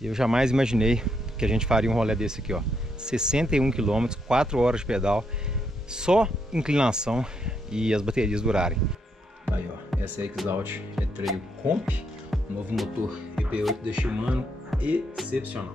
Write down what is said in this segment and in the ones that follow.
Eu jamais imaginei que a gente faria um rolê desse aqui, ó. 61 km, 4 horas de pedal, só inclinação e as baterias durarem. Aí, ó, essa é a Exalt E-Trail Comp, novo motor EP8 da Shimano, excepcional.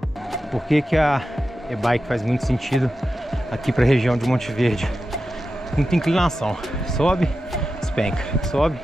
Por que que a e-bike faz muito sentido aqui para a região de Monte Verde? Muita inclinação, sobe, spank, sobe,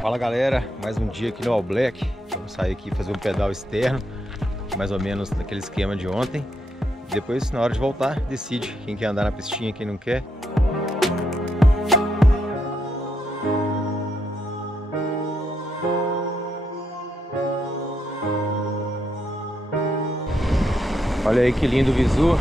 Fala galera, mais um dia aqui no All Black, vamos sair aqui fazer um pedal externo, mais ou menos naquele esquema de ontem. Depois, na hora de voltar, decide quem quer andar na pistinha, quem não quer. Olha aí que lindo o visu.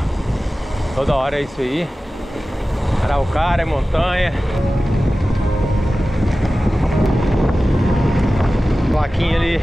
Toda hora é isso aí. Araucária, montanha. Ali.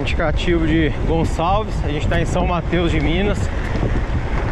Indicativo de Gonçalves. A gente está em São Mateus de Minas.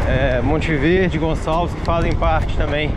É, Monte Verde, Gonçalves, que fazem parte também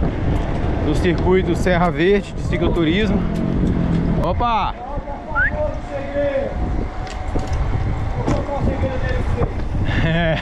do circuito Serra Verde de cicloturismo. Opa! É.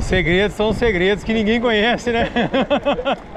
segredos são segredos que ninguém conhece, né?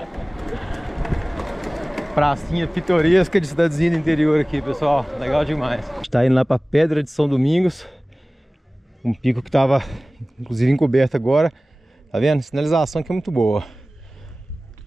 Pracinha pitoresca de cidadezinha do interior aqui, pessoal. Legal demais. A gente tá indo lá pra Pedra de São Domingos. Um pico que tava, inclusive, encoberto agora. Tá vendo? Sinalização aqui é muito boa.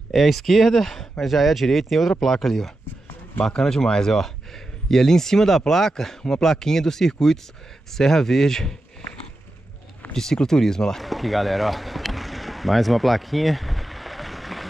É a esquerda, mas já é a direita. Tem outra placa ali, ó. Bacana demais, ó. E ali em cima da placa, uma plaquinha do circuito Serra Verde de cicloturismo lá. Aqui galera, ó. Mais uma plaquinha.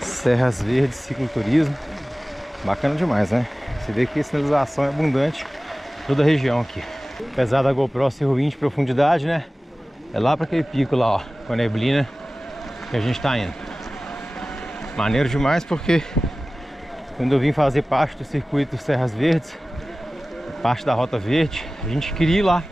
Serras Verdes Cicloturismo. Bacana demais, né? Você vê que a sinalização é abundante toda a região aqui. Apesar da GoPro ser ruim de profundidade, né? É lá para aquele pico lá, ó, com a neblina que a gente tá indo. Maneiro demais porque quando eu vim fazer parte do circuito Serras Verdes, parte da Rota Verde, a gente queria ir lá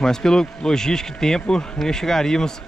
mas pelo logística e tempo nem chegaríamos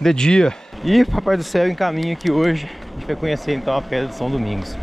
de dia. E Papai do Céu encaminha aqui hoje, a gente vai conhecer então a Pedra de São Domingos.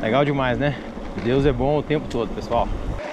Legal demais, né? Deus é bom o tempo todo, pessoal.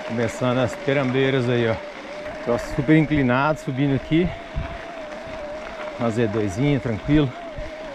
Começando as perambeiras aí, ó. Troço super inclinado, subindo aqui. Uma Z2, tranquilo.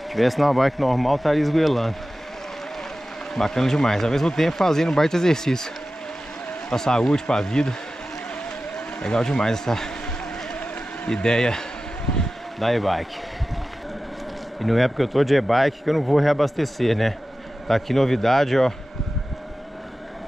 Se tivesse numa bike normal, estaria esgoelando. Bacana demais. Ao mesmo tempo fazendo um baita exercício. Pra saúde, pra vida. Legal demais essa ideia da e-bike. E não é porque eu tô de e-bike que eu não vou reabastecer, né? Tá aqui novidade, ó.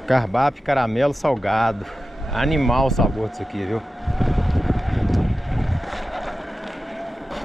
Carbap caramelo salgado. Animal o sabor disso aqui, viu?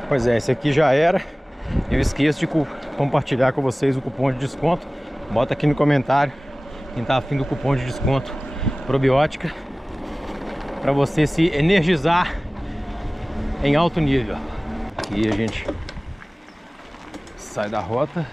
Pois é, esse aqui já era. Eu esqueço de compartilhar com vocês o cupom de desconto. Bota aqui no comentário quem tá afim do cupom de desconto probiótica para você se energizar em alto nível. Aqui a gente sai da rota,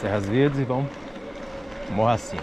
Serras Verdes e vamos morra acima.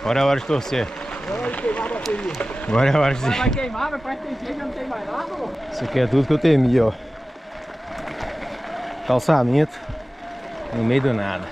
Agora é a hora de torcer. Agora é a hora de Vai queimar, mas parece que tem já não tem mais nada, Isso aqui é tudo que eu temia, ó. Calçamento no meio do nada.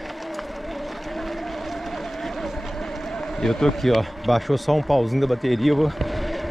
Eu tô aqui, ó. Baixou só um pauzinho da bateria. Eu vou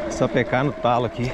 sapecar no talo aqui.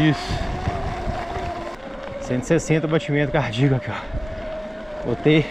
Nisso. 160 batimento cardíaco aqui, ó. Botei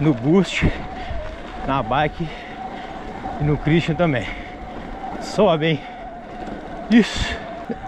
no boost, na bike e no Christian também. Sobe, hein? Isso.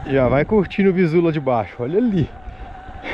Já vai curtindo o visu lá de baixo. Olha ali.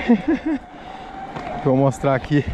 Vou mostrar aqui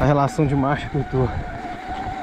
a relação de marcha que eu tô.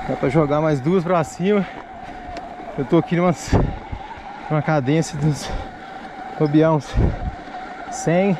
Dá pra jogar mais duas pra cima. Eu tô aqui numa, numa cadência dos uns 100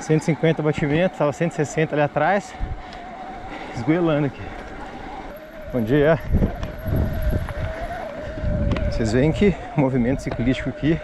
150 batimentos, tava 160 ali atrás esgoelando aqui bom dia vocês veem que o movimento ciclístico aqui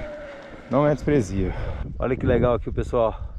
não é desprezível olha que legal aqui o pessoal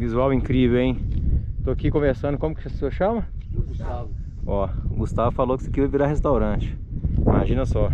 Visual incrível, hein? Tô aqui conversando, como que o senhor chama? Gustavo. Ó, o Gustavo falou que isso aqui vai virar restaurante. Imagina só.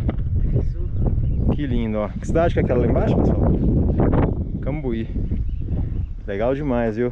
Que lindo, ó. Que cidade que é aquela lá embaixo, pessoal? Cambuí. Legal demais, viu?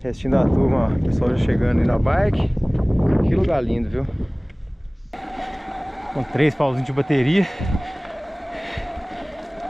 Restinho da turma, ó. O pessoal já chegando aí na bike. Que lugar lindo, viu? Com três pauzinhos de bateria.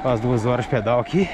Quase duas horas de pedal aqui.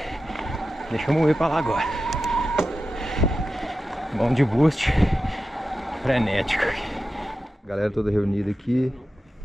Deixa eu mover pra lá agora. Bom de boost. Frenético. Galera toda reunida aqui.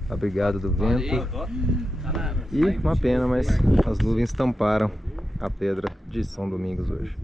A brigada do vento. E uma pena, mas as nuvens tamparam a pedra de São Domingos hoje.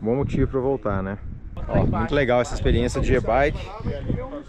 Bom motivo para voltar, né? Ó, muito legal essa experiência de e-bike.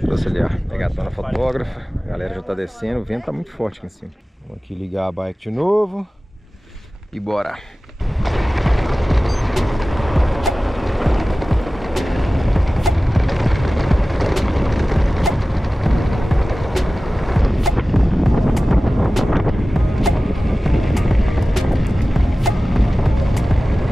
Trouxe ali a pegatona fotógrafa. A galera já tá descendo. O vento tá muito forte aqui em cima. Vamos aqui ligar a bike de novo. E bora!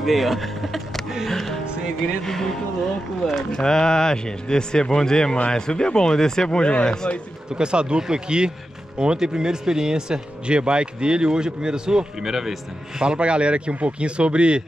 Vem, ó. Segredo muito louco, mano. Ah, gente, descer é bom demais. Subir é bom, descer é bom demais. mas- Tô com essa dupla aqui. Ontem, primeira experiência de e-bike dele, hoje a primeira sua. Primeira vez, tá? Fala pra galera aqui um pouquinho sobre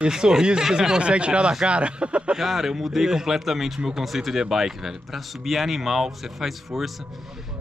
esse sorriso que você consegue tirar da cara. Cara, eu mudei completamente o meu conceito de e-bike, velho. Pra subir é animal, você faz força.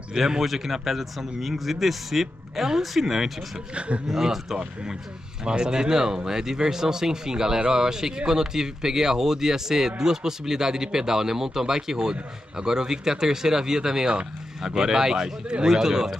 Viemos hoje aqui na Pedra de São Domingos e descer é alucinante isso aqui. Muito top, muito. Massa, É né? Não, é diversão sem fim, galera. Ó, eu achei que quando eu tive, peguei a road ia ser duas possibilidades de pedal, né? Mountain bike e road. Agora eu vi que tem a terceira via também, ó. Agora é E-bike. bike. Muito Legal, louco.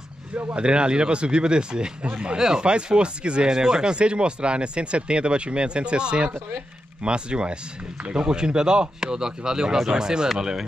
Adrenalina pra subir e pra descer. É, E faz força se quiser, né? Eu já cansei de mostrar, né? 170 batimentos, 160. Massa demais. Estão curtindo o pedal? Show, Doc. Valeu, demais. semana. Valeu, hein,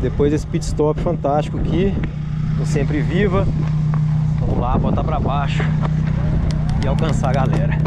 Depois desse pit stop fantástico aqui, no Sempre Viva, vamos lá, botar pra baixo e alcançar a galera.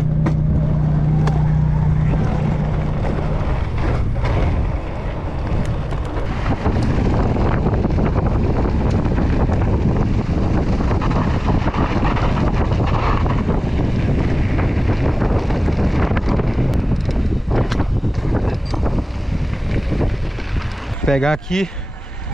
Pegar aqui,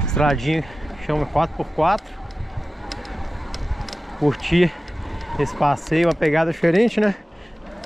estradinha chama 4x4. Curtir esse passeio, uma pegada diferente, né?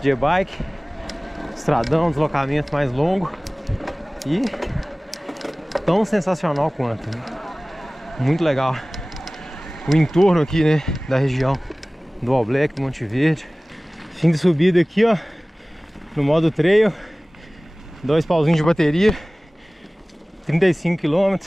De e-bike, estradão, deslocamento mais longo e tão sensacional quanto. né? Muito legal. O entorno aqui, né? Da região do All Black, Monte Verde. Fim de subida aqui, ó. No modo trail. Dois pauzinhos de bateria. 35 km,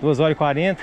2 horas e 40.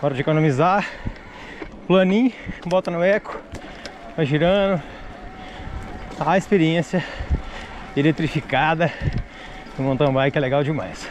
Hora de economizar. Planinho, bota no eco, vai girando. A experiência eletrificada no mountain bike é legal demais.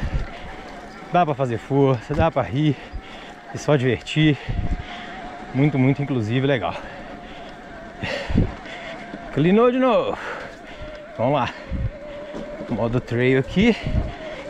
Dá pra fazer força, dá pra rir, e só divertir. Muito, muito inclusive legal. Clinou de novo. Vamos lá. Modo trail aqui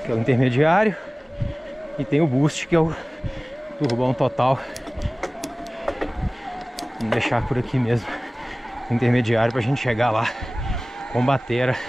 que é o intermediário, e tem o boost, que é o turbão total. Vamos deixar por aqui mesmo, intermediário, pra gente chegar lá com batera.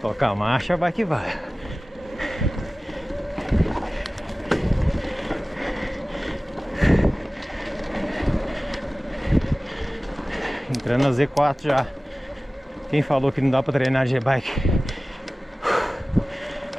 Toca a marcha, vai que vai. Entrando na Z4 já. Quem falou que não dá pra treinar de bike?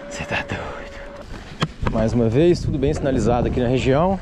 Você tá doido. Mais uma vez, tudo bem sinalizado aqui na região.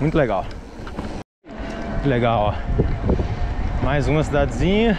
Muito legal. Que legal, ó. Mais uma cidadezinha.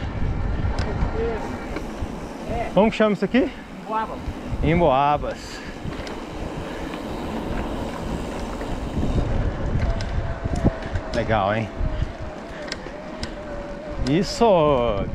Como que chama isso aqui? Boaba. Emboabas. Legal, hein? E sobe.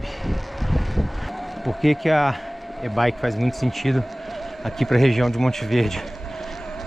Por que, que a e-bike faz muito sentido aqui para a região de Monte Verde?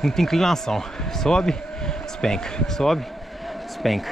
Muita inclinação. Sobe, despenca. Sobe, despenca.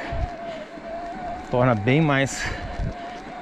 Torna bem mais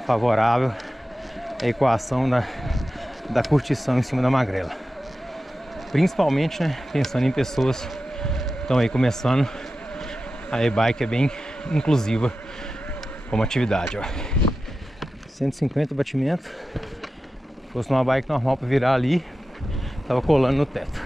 favorável a equação da, da curtição em cima da magrela. Principalmente, né, pensando em pessoas que estão aí começando, a e-bike é bem inclusiva como atividade, ó. 150 batimento. Se fosse uma bike normal para virar ali, tava colando no teto.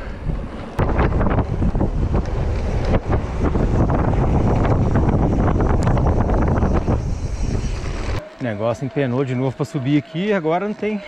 O negócio empenou de novo para subir aqui, agora não tem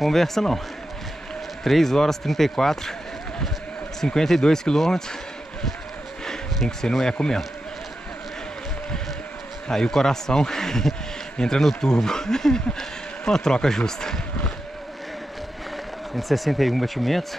conversa não. 3 horas 34, 52 quilômetros. Tem que ser no eco mesmo. Aí o coração entra no turbo. Uma troca justa. 161 batimentos,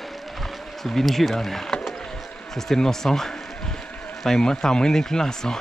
subindo e girando. Pra vocês terem noção do tamanho da inclinação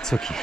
disso aqui.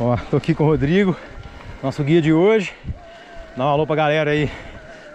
Ó, tô aqui com o Rodrigo, nosso guia de hoje. Dá um alô pra galera aí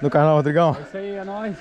no canal, Rodrigão. É isso aí, é nóis.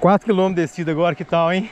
4km de descida agora, que tal, hein?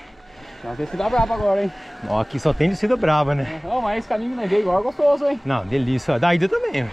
Tá descida brava agora, hein? Ó, aqui só tem descida brava, né? Não, mas esse caminho que nós veio agora é gostoso, hein? Não, delícia. Da ida também, velho.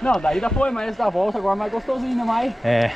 Não, da ida foi, mas da volta agora é mais gostosinho, né, mais? É.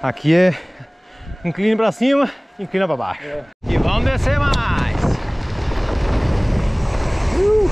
Aqui é inclina pra cima, inclina pra baixo. É. E vamos descer mais. Uh.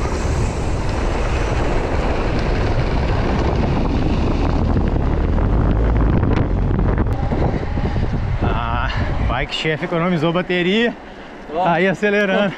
Ah, bike chef economizou bateria. Tá aí acelerando.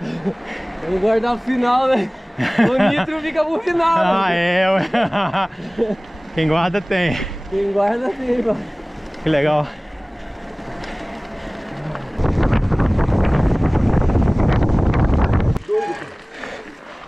Vamos guardar o final, né? O nitro fica pro final. Ah, né? é, ué. Quem guarda tem. Quem guarda tem, mano. Que legal.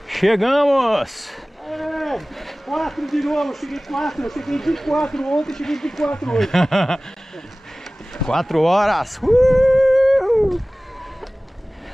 Chegamos! É, quatro de novo, cheguei quatro, eu cheguei de quatro ontem, cheguei de quatro hoje. Quatro horas! Uh!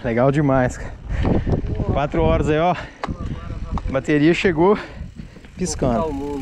Legal demais, cara. Quatro horas aí, ó. Bateria chegou piscando.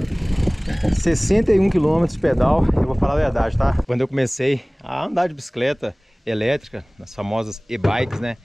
61 km de pedal, eu vou falar a verdade, tá? Quando eu comecei a andar de bicicleta elétrica, nas famosas e-bikes, né?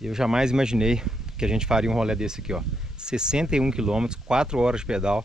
Eu jamais imaginei que a gente faria um rolê desse aqui, ó. 61 km, 4 horas de pedal,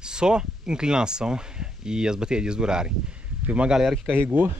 só inclinação e as baterias durarem. Teve uma galera que carregou,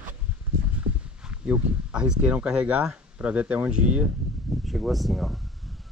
eu arrisquei não carregar para ver até onde ia. Chegou assim, ó.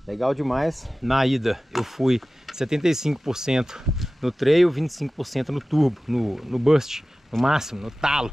Legal demais. Na ida eu fui 75% no trail, 25% no turbo, no, no burst, no máximo, no talo.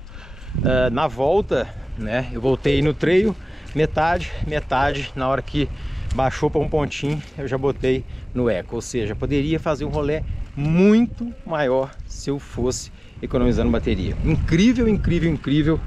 Uh, na volta, né, eu voltei no trail, metade, metade, na hora que baixou para um pontinho, eu já botei no eco. Ou seja, poderia fazer um rolê muito maior se eu fosse economizando bateria. Incrível, incrível, incrível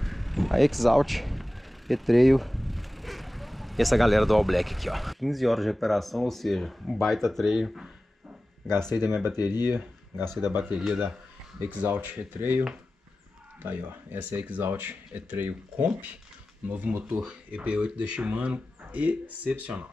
a Exalt E-Trail essa galera do All Black aqui, ó. 15 horas de recuperação, ou seja, um baita treino. Gastei da minha bateria, gastei da bateria da Exalt E-Trail. Tá aí, ó. Essa é a Exalt E-Trail Comp, novo motor EP8 da Shimano, excepcional.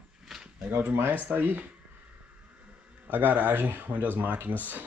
Legal demais, tá aí a garagem onde as máquinas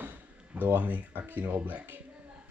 dormem aqui no All Black.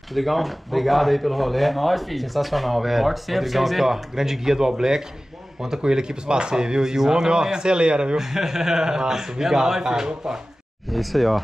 Rodrigão, obrigado aí pelo rolê. É nóis, filho. Sensacional, velho. Forte sempre, Rodrigão aqui, ó, grande guia do All Black. Conta com ele aqui pros passeios, viu? E o homem, ó, é. acelera, viu? Massa, É obrigado, nóis, cara. filho. Opa. É isso aí, ó.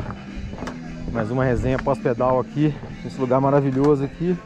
Mais uma resenha pós-pedal aqui, nesse lugar maravilhoso aqui.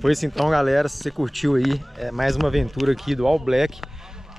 Foi isso então, galera. Se você curtiu aí, é mais uma aventura aqui do All Black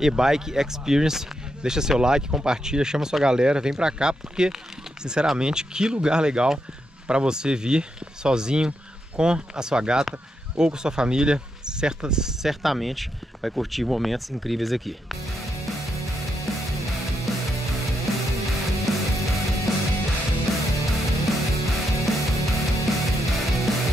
e-Bike Experience. Deixa seu like, compartilha, chama sua galera, vem pra cá, porque, sinceramente, que lugar legal para você vir sozinho, com a sua gata ou com sua família. Certa, certamente vai curtir momentos incríveis aqui.